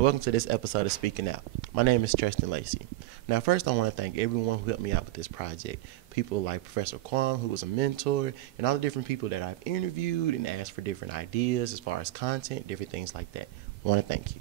And welcome to this episode of Speaking Out. My name is Treston Lacy. Now, first, I want to thank everyone who helped me out with this project. People like Professor Kwong, who was a mentor, and all the different people that I've interviewed and asked for different ideas as far as content, different things like that. I want to thank you.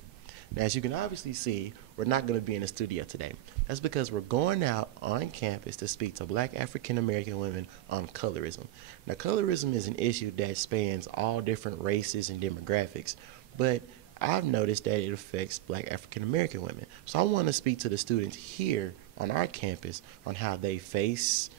Now, as you can obviously see, we're not going to be in the studio today. That's because we're going out on campus to speak to black African American women on colorism. Now, colorism is an issue that spans all different races and demographics, but I've noticed that it affects black African American women. So I want to speak to the students here on our campus on how they face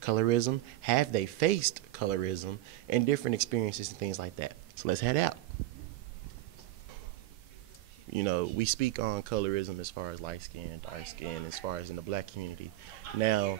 colorism, have they faced colorism, and different experiences and things like that. So let's head out. You know, we speak on colorism as far as light skin, dark skin, as far as in the black community. Now,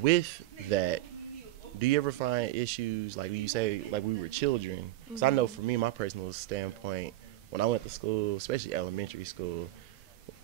with that, do you ever find issues like you say, like we were children? Because I know for me, my personal standpoint, when I went to school, especially elementary school,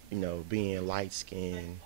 you know, being light skinned,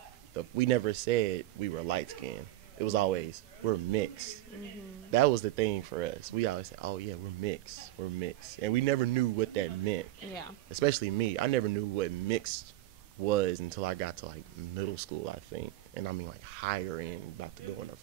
we never said we were light skinned. It was always we're mixed. Mm-hmm. That was the thing for us. We always said, "Oh yeah, we're mixed. We're mixed," and we never knew what that meant. Yeah. Especially me, I never knew what mixed was until I got to like middle school, I think, and I mean like higher end, about to go into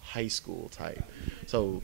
high school type. So,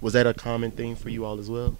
was that a common thing for you all as well?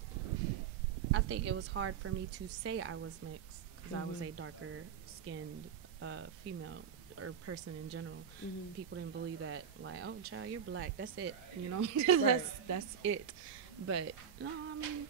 I think it was hard for me to say I was mixed because mm-hmm. I was mm-hmm. a darker skinned uh, female or person in general. Mm-hmm. People didn't believe that, like, oh, child, you're black. That's it. You know, that's right. that's it. But no, I mean,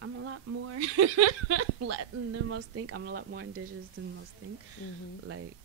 I'm a lot more Latin than most think. I'm a lot more indigenous than most think. Mm-hmm. Like,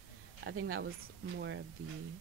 I think that was more of the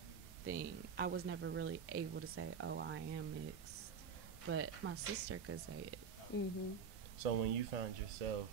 thing. I was never really able to say, oh, I am mixed, but my sister could say it. Mm-hmm. So when you found yourself,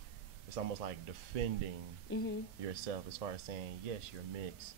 it's almost like defending mm-hmm. yourself as far as saying, yes, you're mixed.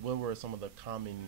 What were some of the common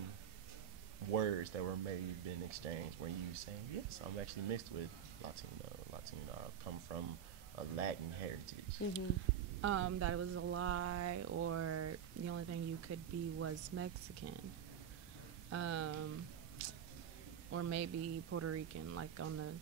words that were maybe been exchanged when you saying, yes, I'm actually mixed with Latino, Latino, I come from a Latin heritage? Mm-hmm. Um, that it was a lie, or the only thing you could be was Mexican. Um, or maybe Puerto Rican, like on the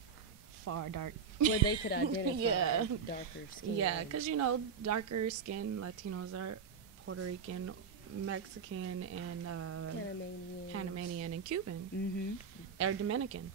far dark. Where they could identify yeah. darker skin. Yeah, because you know, darker skin Latinos are Puerto Rican, Mexican, and uh, Panamanian, Panamanian and Cuban, mm-hmm. or Dominican.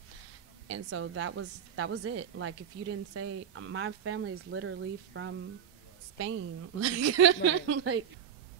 And so that was that was it. Like if you didn't say, my family is literally from Spain, like, right. like.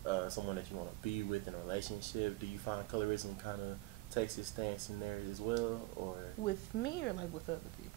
Uh, someone that you want to be with in a relationship, do you find colorism kind of takes its stance in there as well, or with me or like with other people?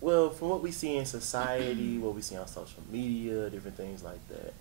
Well, from what we see in society, what we see on social media, different things like that.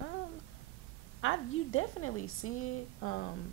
Um, I you definitely see it. Um,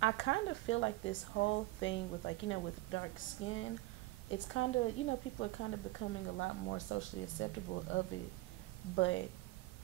I kind of feel like this whole thing with like you know with dark skin, it's kind of you know people are kind of becoming a lot more socially acceptable of it, but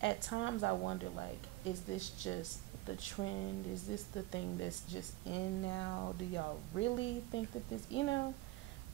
at times I wonder like is this just the trend? Is this the thing that's just in now? Do y'all really think that this you know?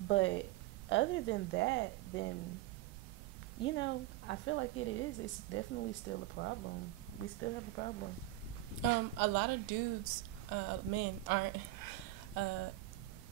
But other than that, then you know, I feel like it is. It's definitely still a problem. We still have a problem. Um, a lot of dudes, uh, men aren't uh,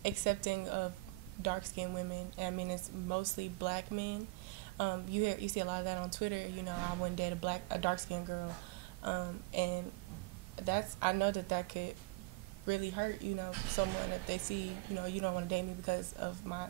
accepting of dark skinned women. I mean, it's mostly black men. Um, you hear, you see a lot of that on Twitter. You know, I wouldn't date a black, a dark skinned girl, um, and that's I know that that could really hurt. You know, someone if they see, you know, you don't want to date me because of my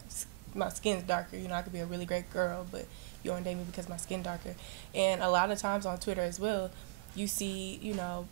my skin's darker. You know, I could be a really great girl, but you won't date me because my skin darker. And a lot of times on Twitter as well, you see, you know,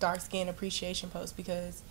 dark skin appreciation posts because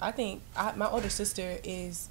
I think I, my older sister is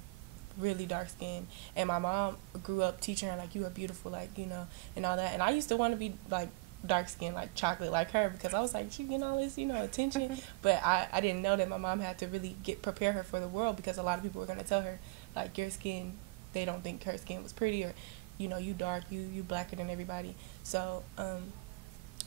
really dark skinned and my mom grew up teaching her like you are beautiful like you know and all that and I used to want to be like dark skin like chocolate like her because I was like she getting all this you know attention but I, I didn't know that my mom had to really get prepare her for the world because a lot of people were going to tell her like your skin they don't think her skin was pretty or you know you dark you you blacker than everybody. So um,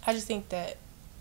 i just think that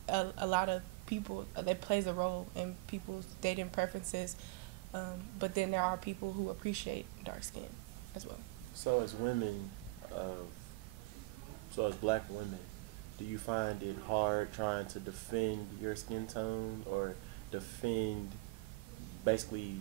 a, a lot of people uh, that plays a role in people's dating preferences um, but then there are people who appreciate dark skin as well. So as women so as black women do you find it hard trying to defend your skin tone or defend basically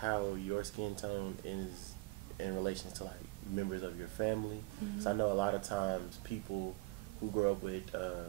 how your skin tone is in relation to like members of your family. Mm-hmm. So I know a lot of times people who grow up with uh,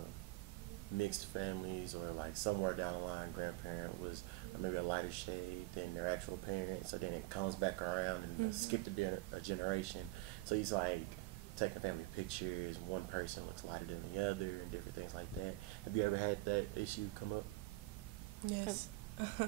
mixed families or like somewhere down the line, grandparent was maybe a lighter shade than their actual parent. So then it comes back around and mm-hmm. skipped a, a generation. So he's like taking family pictures. One person looks lighter than the other, and different things like that. Have you ever had that issue come up? Yes.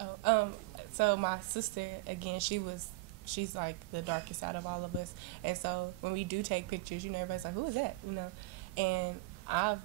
oh, um, so my sister again, she was she's like the darkest out of all of us. And so when we do take pictures, you know, everybody's like, "Who is that?" You know, and I've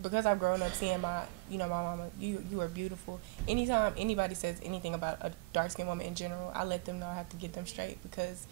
because I've grown up seeing my, you know, my mama, you you are beautiful. Anytime anybody says anything about a dark skinned woman in general, I let them know I have to get them straight because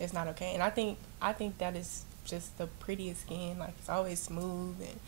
it's not okay. And I think I think that is just the prettiest skin. Like it's always smooth and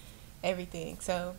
everything. So,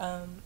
um,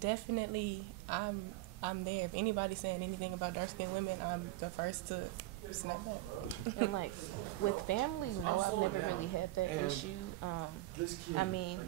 definitely, I'm I'm there. If anybody's saying anything about dark skinned women, I'm the first to snap back. and like with family, no, I've never really had that issue. Um, I mean,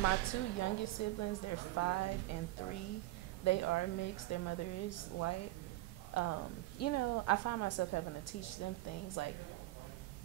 my two youngest siblings, they're five and three. They are mixed. Their mother is white. Um, you know, I find myself having to teach them things like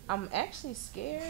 I'm actually scared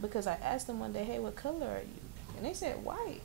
because I asked them one day, "Hey, what color are you?" And they said white.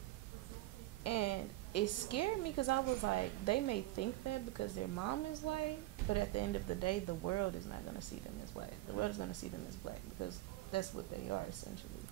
And it scared me because I was like, they may think that because their mom is white, but at the end of the day, the world is not going to see them as white. The world is going to see them as black because that's what they are essentially.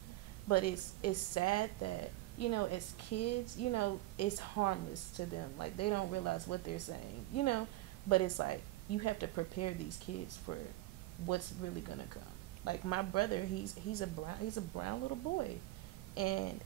But it's it's sad that you know, as kids, you know, it's harmless to them. Like they don't realize what they're saying, you know. But it's like you have to prepare these kids for what's really gonna come. Like my brother, he's he's a brown he's a brown little boy, and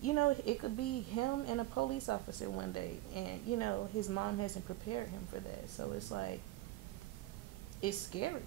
you know, it could be him and a police officer one day, and you know, his mom hasn't prepared him for that. So it's like, it's scary.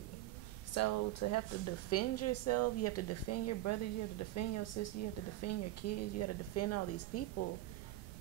So to have to defend yourself, you have to defend your brothers, you have to defend your sister, you have to defend your kids, you have to defend all these people.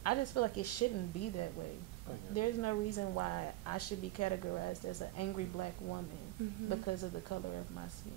I just feel like it shouldn't be that way. Oh, There's no reason why I should be categorized as an angry black woman mm-hmm. because of the color of my skin.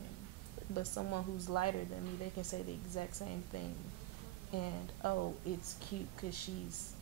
But someone who's lighter than me, they can say the exact same thing and oh, it's cute because she's.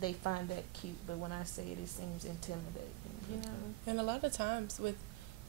They find that cute, but when I say it, it seems intimidating. You know. And a lot of times with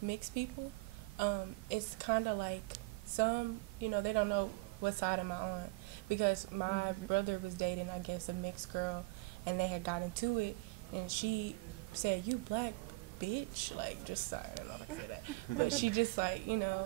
mixed people, um, it's kind of like some, you know, they don't know what side am I on because my mm-hmm. brother was dating, I guess, a mixed girl, and they had got into it, and she said, "You black bitch," like just sorry, I don't know if I say that, but she just like you know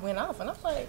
went off, and I'm like,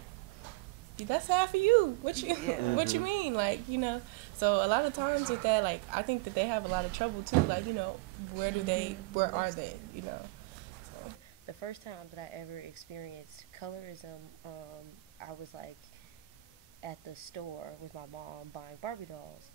that's half of you. What you yeah. what you mm-hmm. mean? Like, you know. So a lot of times with that, like I think that they have a lot of trouble too. Like, you know, where do they where are they? You know. So. The first time that I ever experienced colorism, um, I was like at the store with my mom buying Barbie dolls.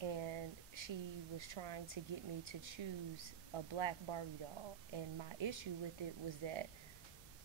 And she was trying to get me to choose a black Barbie doll. And my issue with it was that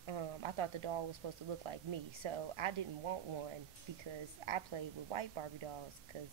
um, I thought the doll was supposed to look like me, so I didn't want one because I played with white Barbie dolls because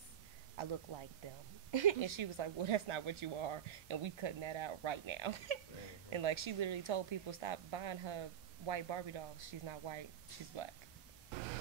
I look like them. and she was like, "Well, that's not what you are," and we cutting that out right now. and like she literally told people, "Stop buying her white Barbie dolls. She's not white. She's black."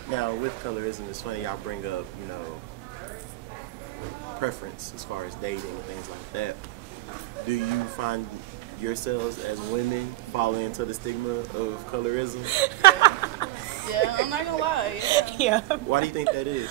Now, with colorism, it's funny y'all bring up, you know, preference as far as dating and things like that. Do you find yourselves as women fall into the stigma of colorism? yeah, I'm not gonna lie. Yeah. yeah. Why do you think that is?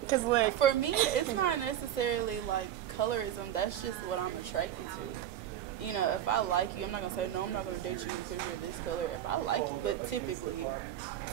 Because like for me, it's not necessarily like colorism. That's just what I'm attracted to. You know, if I like you, I'm not gonna say no. I'm not gonna date you because you're this color. If I like you, but typically,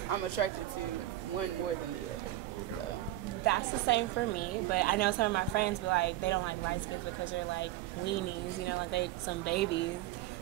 I'm attracted to one more than the other that's the same for me. But I know some of my friends be like they don't like light skins because they're like weenies, you know, like they some babies.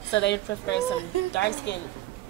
So they prefer some dark skinned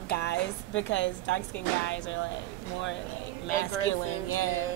guys because dark skinned guys are like more like masculine, yeah.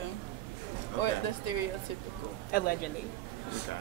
yeah. Okay. Or the stereotypical. Allegedly. Okay.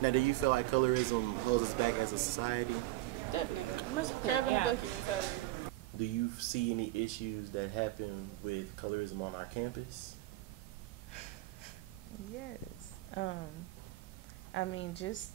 Now, do you feel like colorism holds us back as a society? Definitely. Yeah. Do you see any issues that happen with colorism on our campus? Yes. Um, I mean, just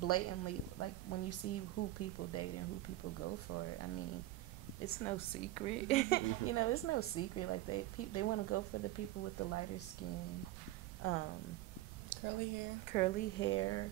blatantly, like when you see who people date and who people go for, I mean, it's no secret. you know, it's no secret. Like they pe- they want to go for the people with the lighter skin, um, curly hair, curly hair.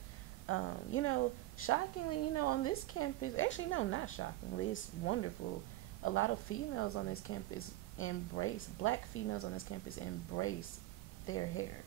Um, you know, shockingly, you know, on this campus, actually, no, not shockingly, it's wonderful. a lot of females on this campus embrace black females on this campus embrace their hair.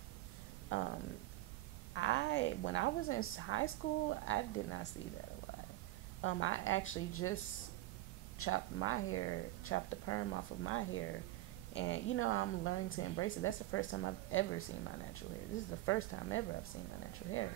Um, I when I was in high school, I did not see that a lot. Um, I actually just chopped my hair, chopped the perm off of my hair, and you know I'm learning to embrace it. That's the first time I've ever seen my natural hair. This is the first time ever I've seen my natural hair.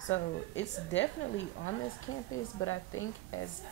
So it's definitely on this campus, but I think as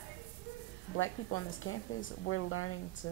black people on this campus, we're learning to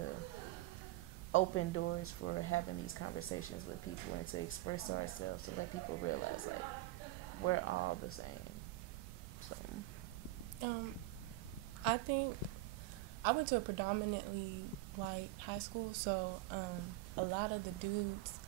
open doors for having these conversations with people and to express ourselves to let people realize like we're all the same. So um I think I went to a predominantly white high school, so um a lot of the dudes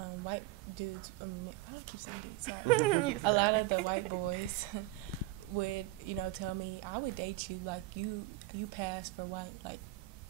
um, white dudes, um, I don't keep saying dudes, sorry. a lot of the white boys would, you know, tell me I would date you like you you pass for white, like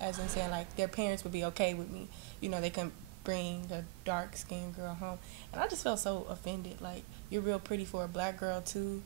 as in saying like their parents would be okay with me. You know, they can bring a dark skinned girl home. And I just felt so offended. Like, you're real pretty for a black girl too.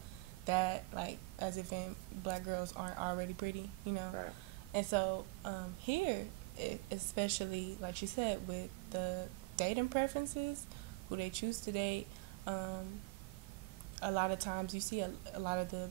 That like as if in black girls aren't already pretty, you know. Right. And so um, here, it, especially like she said, with the dating preferences, who they choose to date, um, a lot of times you see a, a lot of the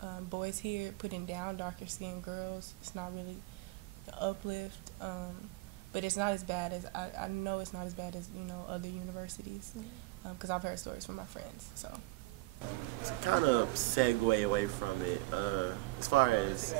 um, boys here putting down darker skinned girls. It's not really the uplift, um, but it's not as bad as I, I know it's not as bad as you know other universities because um, I've heard stories from my friends. So to kind of segue away from it, uh, as far as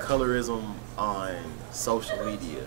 colorism on social media,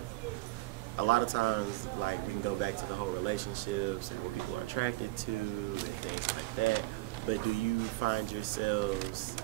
a lot of times, like we can go back to the whole relationships and what people are attracted to and things like that. But do you find yourselves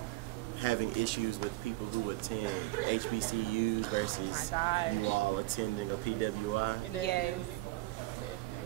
having issues with people who attend HBCUs versus oh you all attending a PWI? Yes.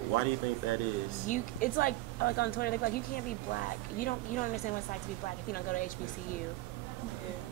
Why do you think that is? You, it's like like on Twitter, they're like, you can't be black. You don't you don't understand what it's like to be black if you don't go to HBCU.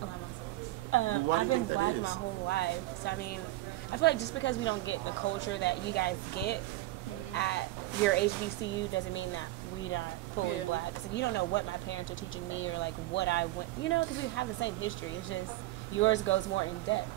Yeah. Um, I've been black my whole life, so I mean, I feel like just because we don't get the culture that you guys get at your HBCU doesn't mean that we not fully yeah. black. Because you don't know what my parents are teaching me or like what I went, you know, because we have the same history. It's just yours goes more in depth.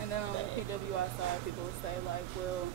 And then on the PWI side, people would say like, well,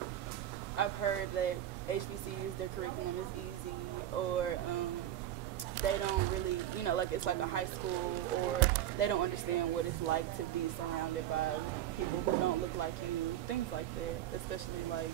I've heard that HBCUs their curriculum is easy, or um, they don't really, you know, like it's like a high school, or they don't understand what it's like to be surrounded by people who don't look like you, things like that. Especially like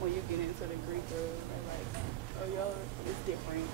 when you get into the Greek or like, oh y'all, it's different,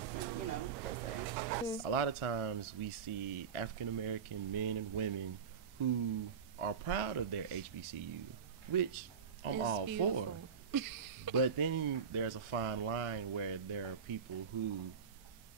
you know, per se. Mm-hmm. A lot of times we see African American men and women who are proud of their HBCU, which I'm it's all beautiful. for. but then there's a fine line where there are people who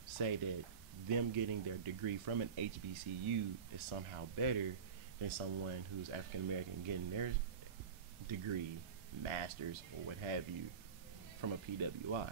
say that them getting their degree from an HBCU is somehow better than someone who's African American getting their degree, master's, or what have you, from a PWI.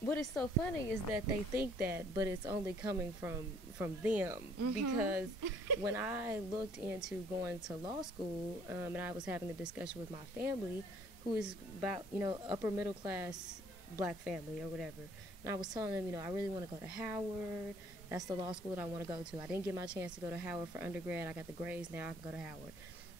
What is so funny is that they think that, but it's only coming from from them. Mm-hmm. Because when I looked into going to law school, um, and I was having a discussion with my family, who is about you know upper middle class black family or whatever, and I was telling them, you know, I really want to go to Howard. That's the law school that I want to go to. I didn't get my chance to go to Howard for undergrad. I got the grades now. I can go to Howard.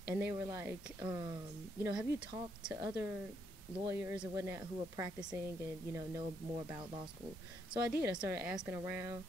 And they were like, um, you know, have you talked to other lawyers and whatnot who are practicing and you know know more about law school? So I did. I started asking around,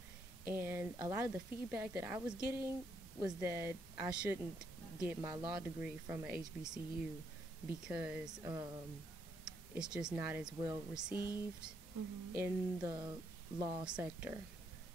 and a lot of the feedback that I was getting was that I shouldn't get my law degree from a HBCU because um, it's just not as well received mm-hmm. in the law sector.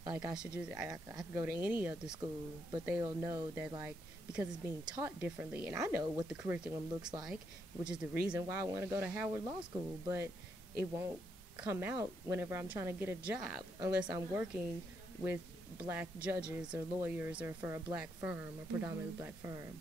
Like I should just I, I could go to any other school, but they'll know that like because it's being taught differently, and I know what the curriculum looks like, which is the reason why I want to go to Howard Law School, but it won't come out whenever I'm trying to get a job unless I'm working with black judges or lawyers or for a black firm or predominantly mm-hmm. black firm.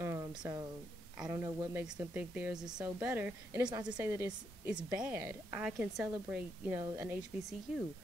Um, so I don't know what makes them think theirs is so better. And it's not to say that it's it's bad. I can celebrate, you know, an HBCU.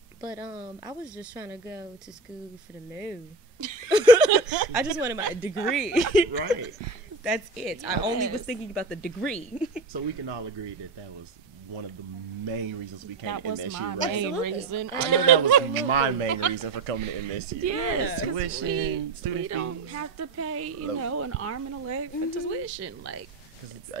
But um, I was just trying to go to school for the law. I just wanted my degree. right. That's it. Yes. I only was thinking about the degree. so we can all agree that that was one of the main reasons we came that to was MSU, my right? Main Absolutely. reason. I know that was my main reason for coming to MSU. Yes, tuition, we, student we don't fees. have to pay, you know, an arm and a leg for mm-hmm. tuition. competition. Like, it's, I-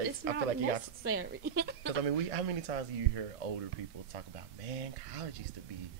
it's I not feel like you got- necessary. Because I mean, we how many times do you hear older people talk about, man, college used to be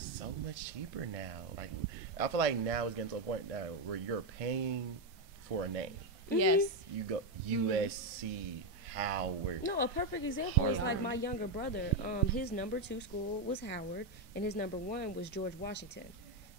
so much cheaper now. Like, I feel like now it's getting to a point now where you're paying for a name. yes. You go USC, Howard. No, a perfect example is like my younger brother. Um, his number two school was Howard, and his number one was George Washington.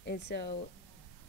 And so,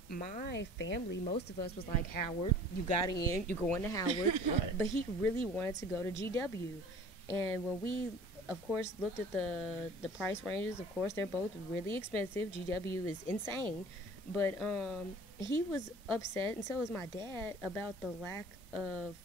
my family, most of us was like Howard. You got in, You're going to Howard. Right. But he really wanted to go to GW, and when we, of course, looked at the the price ranges, of course they're both really expensive. GW is insane, but um, he was upset, and so was my dad about the lack of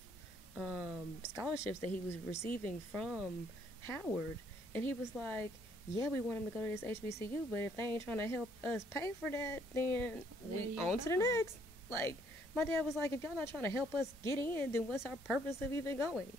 um, scholarships that he was receiving from Howard, and he was like, "Yeah, we want him to go to this HBCU, but if they ain't trying to help us pay for that, then we on to the next." Like my dad was like, "If y'all not trying to help us get in, then what's our purpose of even going?"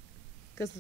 Because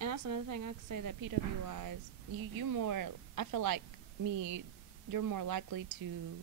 And that's another thing I could say that PWIs, you you more. I feel like me, you're more likely to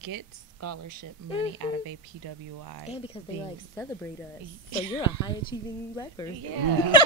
get scholarship money out of mm-hmm. a PWI. and because they than- like celebrate us, so you're a high achieving black person. Yeah.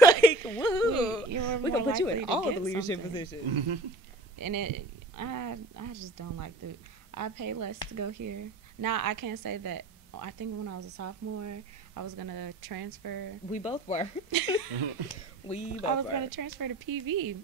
like woohoo. We- you're more gonna put you in likely to all the leadership something. positions. and it I I just don't like the I pay less to go here. Now I can't say that I think when I was a sophomore I was gonna transfer we both were. we both I was were. gonna transfer to PV.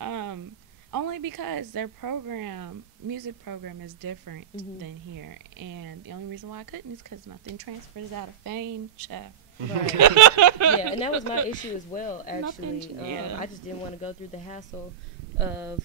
Um only because their program, music program, is different Mhm. than here, and the only reason why I couldn't is because nothing transfers out of Fame, Chef. Right. yeah, and that was my issue as well. Nothing Actually, to- um, yeah. I just didn't want to go through the hassle of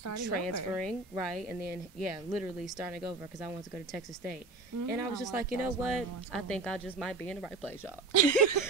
Starting transferring, right, and then yeah, literally starting over because I wanted to go to Texas State, over. and I Mhm, was just like like, you know what, I think I just might be in the right place, y'all.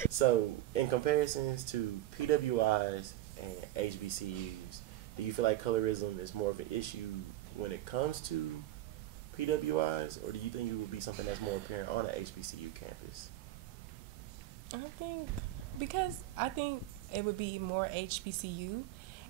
So, in comparisons to PWIs and HBCUs, do you feel like colorism is more of an issue when it comes to PWIs, or do you think it would be something that's more apparent on an HBCU campus? I think because I think it would be more HBCU,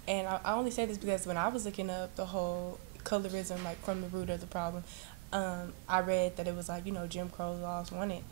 and I, I only say this because when I was looking up the whole colorism, like from the root of the problem, um, I read that it was like you know Jim Crow laws wanted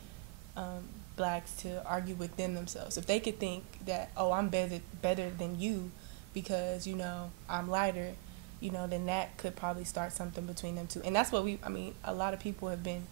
um, blacks to argue within themselves. If they could think that oh I'm better better than you because you know I'm lighter, you know then that could probably start something between them two. And that's what we I mean a lot of people have been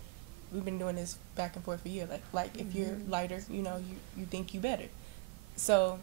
we've been doing this back and forth for years. Like like if you're lighter, you know you you think you better. So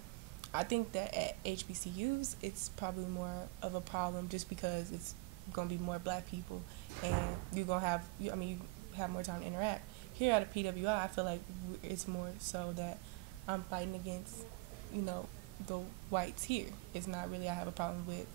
I think that at HBCUs it's probably more of a problem just because it's gonna be more black people and you're gonna have you I mean you have more time to interact. Here at a PWI, I feel like it's more so that I'm fighting against, you know, the whites here. It's not really I have a problem with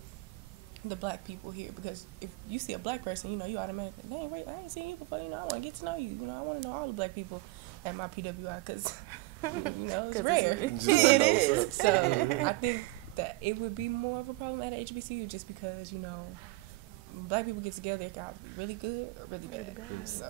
the black people here because if you see a black person, you know, you automatically, dang, right, I ain't seen you before, you know, I want to get to know you. You know, I want to know all the black people at my PWI because, you know, it's rare. it's- it is. So I think that it would be more of a problem at a HBCU just because, you know, black people get together, it can either be really good or really bad. So.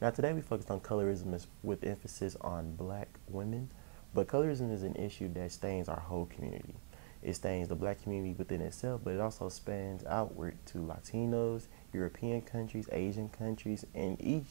Now, today we focused on colorism with emphasis on black women, but colorism is an issue that stains our whole community. It stains the black community within itself, but it also spans outward to Latinos, European countries, Asian countries, and each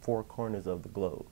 four corners of the globe.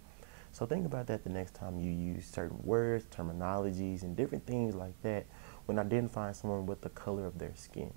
So think about that the next time you use certain words, terminologies, and different things like that when identifying someone with the color of their skin.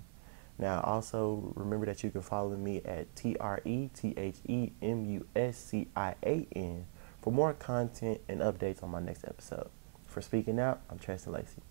Now, also remember that you can follow me at T R E T H E M U S C I A N for more content and updates on my next episode. For speaking out, I'm Treston Lacy.